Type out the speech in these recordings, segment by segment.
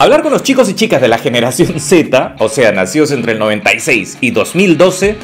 Hablar con los chicos y chicas de la generación Z, o sea, nacidos entre el 96 y 2012,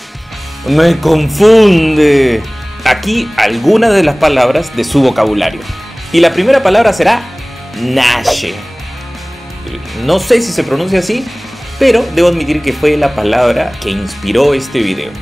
me confunde. Aquí algunas de las palabras de su vocabulario. Y la primera palabra será Nashe. No sé si se pronuncia así, pero debo admitir que fue la palabra que inspiró este video.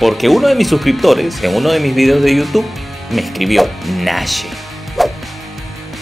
Porque uno de mis suscriptores en uno de mis videos de YouTube me escribió Nashe.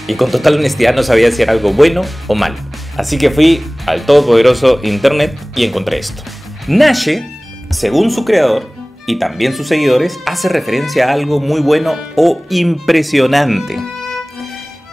Y con total honestidad no sabía si era algo bueno o malo. Así que fui al todopoderoso internet y encontré esto. Nashe, según su creador y también sus seguidores, hace referencia a algo muy bueno o impresionante.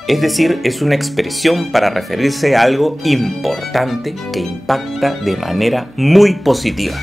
Es decir, es una expresión para referirse a algo importante que impacta de manera muy positiva.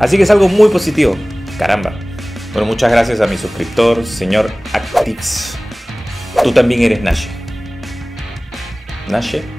Así que es algo muy positivo. Caramba. Bueno, muchas gracias a mi suscriptor, señor Actix. Tú también eres Nashe. ¿Nashe?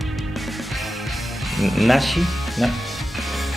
¿Nashi? Na-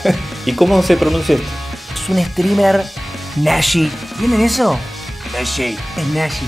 ¿Y cómo se pronuncia esto? Es un streamer Nashi. ¿Vienen eso? Nashi. Es Nashi.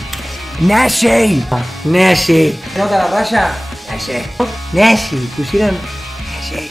Nashi. Nashi. ¿Nota la raya? Nashi. Nashi. Pusieron Nashi.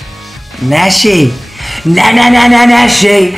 Nashi. Na na na na Nashi.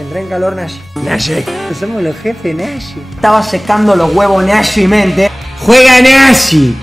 Entré en calor Nashi. Nashi. Somos los jefes Nashi. Estaba secando los huevos Nashi mente. Juega Nashi.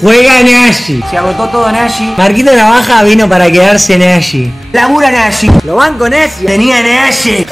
Juega Nashi. Se agotó todo Nashi. Marquito Navaja vino para quedarse Nashi. Labura Nashi. Lo banco Nashi. Tenía Nashi.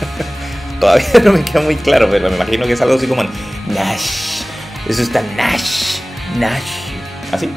Todavía no me queda muy claro, pero me imagino que es algo así como Nash. Eso está Nash. Nash. ¿Así?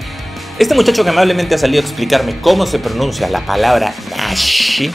Este muchacho que amablemente ha salido a explicarme cómo se pronuncia la palabra Nash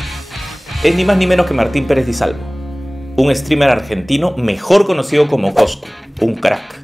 es ni más ni menos que Martín Pérez Di Salvo, un streamer argentino mejor conocido como Cosco, un crack.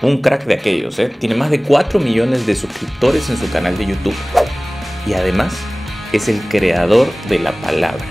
Un crack de aquellos, ¿eh? Tiene más de 4 millones de suscriptores en su canal de YouTube. Y además es el creador de la palabra,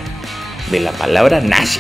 de la palabra Nash.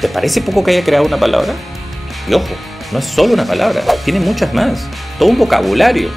¿Te parece poco que haya creado una palabra? Y ojo, no es solo una palabra, tiene muchas más, todo un vocabulario.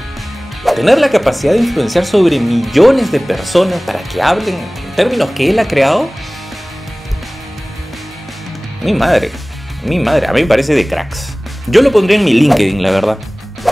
Tener la capacidad de influenciar sobre millones de personas para que hablen en términos que él ha creado. Mi madre, mi madre, a mí me parece de cracks. Yo lo pondría en mi LinkedIn, la verdad.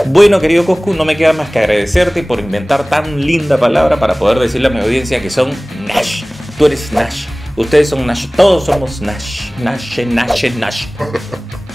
Bueno, querido Coscu, no me queda más que agradecerte por inventar tan linda palabra para poder decirle a mi audiencia que son Nash. Tú eres Nash. Ustedes son Nash. Todos somos Nash. Nash, Nash, Nash.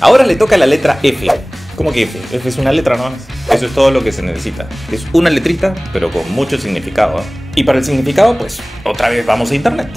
Ahora le toca la letra F. ¿Cómo que F? F es una letra nomás. Eso es todo lo que se necesita. Es una letrita, pero con mucho significado. ¿eh? Y para el significado, pues otra vez vamos a internet.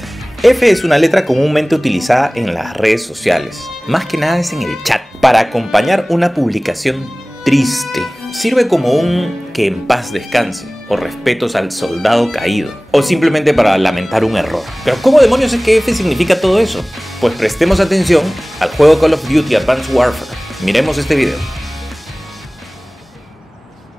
F es una letra comúnmente utilizada en las redes sociales. Más que nada es en el chat. Para acompañar una publicación triste. Sirve como un que en paz descanse o respetos al soldado caído o simplemente para lamentar un error. Pero ¿cómo demonios es que F significa todo eso? Pues prestemos atención al juego Call of Duty Advanced Warfare. Miremos este video.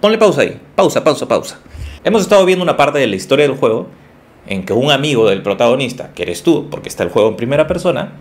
Ponle pausa ahí. Pausa, pausa, pausa. Hemos estado viendo una parte de la historia del juego en que un amigo del protagonista, que eres tú, porque está el juego en primera persona,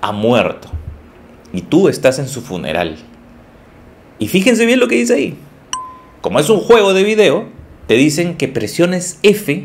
ha muerto. Y tú estás en su funeral. Y fíjense bien lo que dice ahí. Como es un juego de video, te dicen que presiones F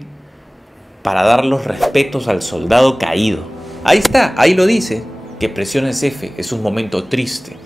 para dar los respetos al soldado caído. Ahí está, ahí lo dice. Que presiones F, es un momento triste.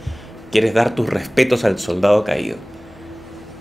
Quieres dar tus respetos al soldado caído.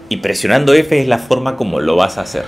Y presionando F es la forma como lo vas a hacer.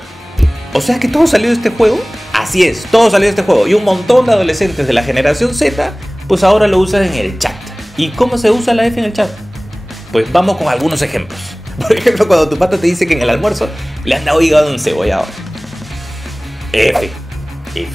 O sea que todo salió de este juego. Así es, todo salió de este juego. Y un montón de adolescentes de la generación Z, pues ahora lo usan en el chat. ¿Y cómo se usa la F en el chat? Pues vamos con algunos ejemplos. Por ejemplo, cuando tu pata te dice que en el almuerzo le han dado hígado encebollado. F. F.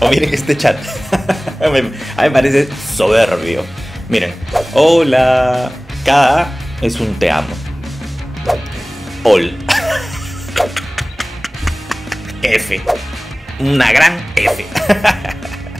O miren este chat. a mí me parece soberbio. Miren. Hola. K es un te amo. Ol. F. Una gran F.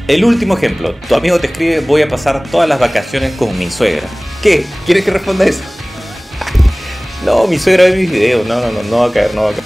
El último ejemplo. Tu amigo te escribe voy a pasar todas las vacaciones con mi suegra. ¿Qué? ¿Quieres que responda eso? No, mi suegra ve mis videos. No, no, no, no va a caer, no va a caer.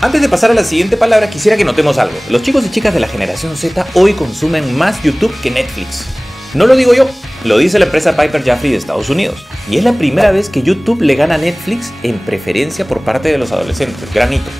Antes de pasar a la siguiente palabra, quisiera que notemos algo. Los chicos y chicas de la generación Z hoy consumen más YouTube que Netflix. No lo digo yo, lo dice la empresa Piper Jaffrey de Estados Unidos. Y es la primera vez que YouTube le gana a Netflix en preferencia por parte de los adolescentes. Granito.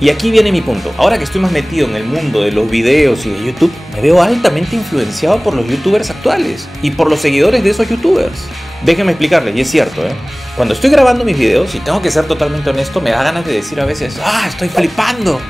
Y aquí viene mi punto. Ahora que estoy más metido en el mundo de los videos y de YouTube, me veo altamente influenciado por los youtubers actuales y por los seguidores de esos youtubers. Déjenme explicarles, y es cierto, ¿eh? Cuando estoy grabando mis videos, y tengo que ser totalmente honesto, me da ganas de decir a veces, ¡ah, estoy flipando!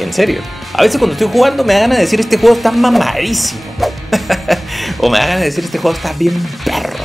En serio. A veces cuando estoy jugando me da ganas de decir, este juego está mamadísimo. o me da ganas de decir, este juego está bien perro.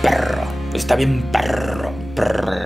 Perro. Está bien perro. Perro.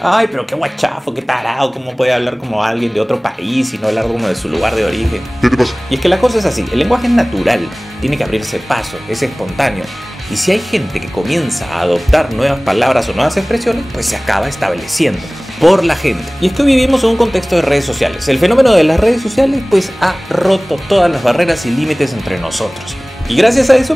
Ay, pero qué guachafo, qué tarado. ¿Cómo puede hablar como alguien de otro país y no hablar como de su lugar de origen? ¿Qué te pasa? Y es que la cosa es así, el lenguaje es natural, tiene que abrirse paso, es espontáneo. Y si hay gente que comienza a adoptar nuevas palabras o nuevas expresiones, pues se acaba estableciendo por la gente. Y es que hoy vivimos en un contexto de redes sociales. El fenómeno de las redes sociales pues ha roto todas las barreras y límites entre nosotros. Y gracias a eso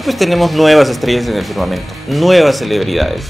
pues tenemos nuevas estrellas en el firmamento, nuevas celebridades.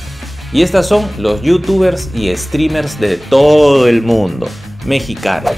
Y estas son los youtubers y streamers de todo el mundo. Mexicanos,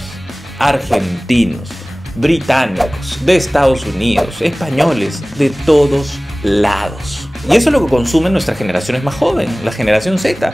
argentinos, británicos, de Estados Unidos, españoles, de todos lados. Y eso es lo que consumen nuestras generaciones más jóvenes, la generación Z.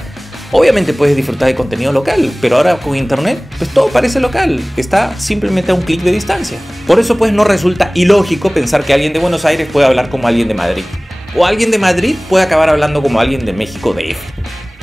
Obviamente puedes disfrutar de contenido local, pero ahora con internet, pues todo parece local, está simplemente a un clic de distancia. Por eso pues no resulta ilógico pensar que alguien de Buenos Aires puede hablar como alguien de Madrid. O alguien de Madrid puede acabar hablando como alguien de México DF.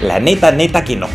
La neta, neta que no.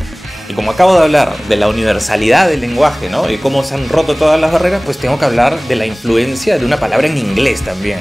Y como acabo de hablar de la universalidad del lenguaje, ¿no? Y cómo se han roto todas las barreras, pues tengo que hablar de la influencia de una palabra en inglés también.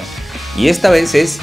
Y esta vez es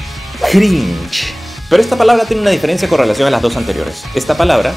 cringe. Pero esta palabra tiene una diferencia con relación a las dos anteriores. Esta palabra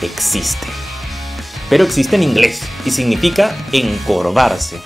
existe. Pero existe en inglés y significa encorvarse.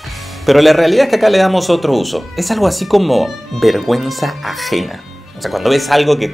Pero la realidad es que acá le damos otro uso. Es algo así como vergüenza ajena. O sea, cuando ves algo que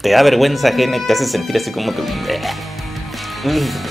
te da vergüenza ajena y te hace sentir así como que...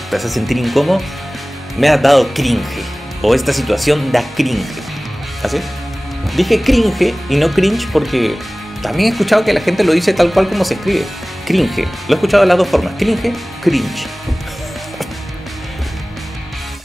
Te hace sentir incómodo, me ha dado cringe. O esta situación da cringe. ¿Así? Dije cringe y no cringe porque también he escuchado que la gente lo dice tal cual como se escribe. Cringe. Lo he escuchado de las dos formas. Cringe, cringe.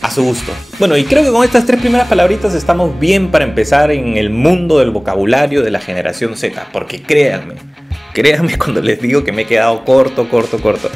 A su gusto. Bueno, y creo que con estas tres primeras palabritas estamos bien para empezar en el mundo del vocabulario de la generación Z. Porque créanme, créanme cuando les digo que me he quedado corto, corto, corto.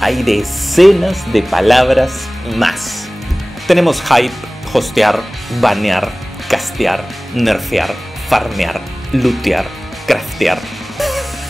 Hay decenas de palabras más. Tenemos hype, hostear, banear, castear, nerfear, farmear, lootear, craftear.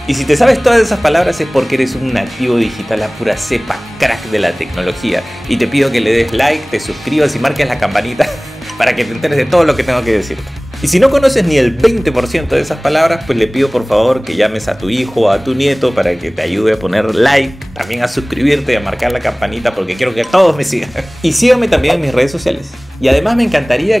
y si te sabes todas esas palabras es porque eres un nativo digital a pura cepa crack de la tecnología. Y te pido que le des like, te suscribas y marques la campanita para que te enteres de todo lo que tengo que decirte. Y si no conoces ni el 20% de esas palabras, pues le pido por favor que llames a tu hijo o a tu nieto para que te ayude a poner like, también a suscribirte y a marcar la campanita porque quiero que todos me sigan. Y síganme también en mis redes sociales. Y además me encantaría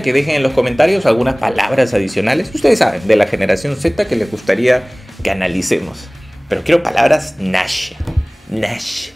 que dejen en los comentarios algunas palabras adicionales, ustedes saben, de la generación Z que les gustaría que analicemos. Pero quiero palabras Nash. Nash.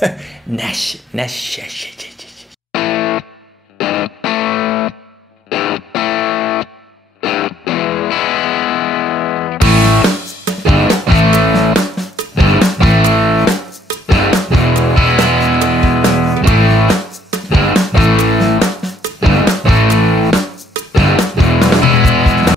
Nash. Nash.